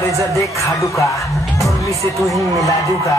नजर देख खाडू का मम्मी से तू ही मिला दूंगा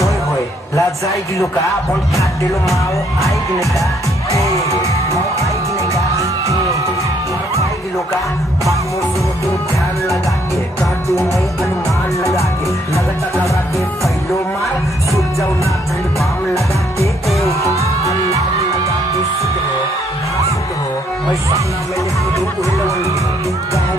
होय होय ला जाएगी लोका अपन काट दिलो माओ आएगी का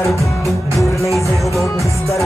मैं हूँ दूर नहीं से हो बहुत बिस्तर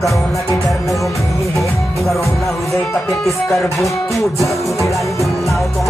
कोरोना के डर में भीड़ है, कोरोना हो गई तब किस कर हूँ तू? जब तू रानी बुलाओ तो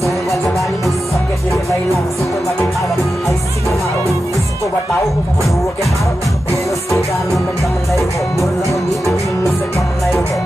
जाएगा जवानी। उस सबके दिल महिला सुपर बाटी मारो, ऐसी के मारो। इसको बताओ फुलुओ के मारो। फिर उसके गानों में दम नहीं हो बोलो नी तुम से कम नहीं हो।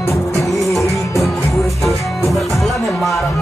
घूर के उम्र तकला में मारा। मैं तू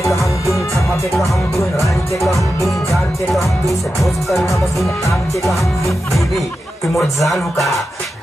के लो हम दून क्षमा के लो हम दून रानी के लो हम दून जान के लो हम दून से भोज करना बस इन काम के लो हम बीबी तू मोर जान हो का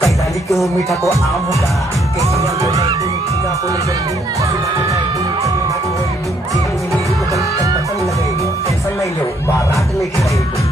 कैलाली के हो, मीठा को आम हो का के किया को नहीं दून किया को तुम किसी बात नहीं तुम चली बात हो तुम जीवन में मेरी को कल तक पतंग लगे टेंशन नहीं लो, बारात लेके आई